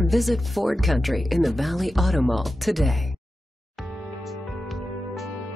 Visit Ford Country in the Valley Auto Mall today.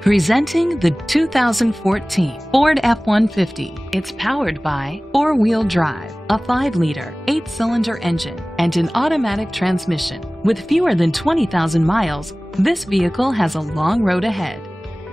Presenting the 2014 Ford F-150. It's powered by four-wheel drive, a 5-liter, 8-cylinder engine, and an automatic transmission. With fewer than 20,000 miles, this vehicle has a long road ahead.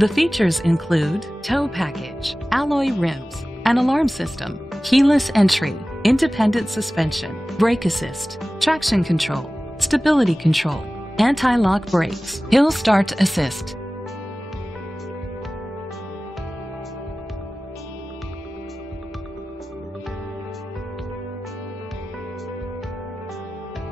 The features include tow package, alloy rims, an alarm system, keyless entry, independent suspension, brake assist, traction control, stability control, anti-lock brakes, hill start assist,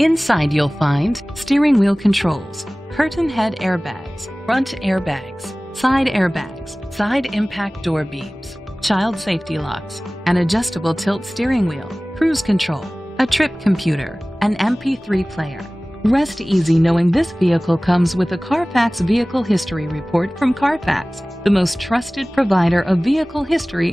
Inside you'll find steering wheel controls, curtain head airbags, front airbags, side airbags, side impact door beams, child safety locks, an adjustable tilt steering wheel, cruise control, a trip computer, an MP3 player. Rest easy knowing this vehicle comes with a Carfax Vehicle History Report from Carfax, the most trusted provider of vehicle history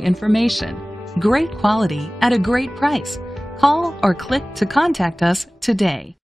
information. Great quality at a great price. Call or click to contact us today.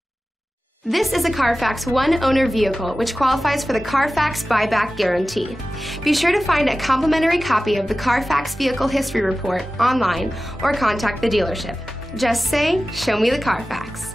This is a Carfax one owner vehicle which qualifies for the Carfax buyback guarantee. Be sure to find a complimentary copy of the Carfax Vehicle History Report online or contact the dealership. Just say, Show me the Carfax.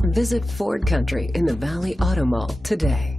Visit Ford Country in the Valley Auto Mall today.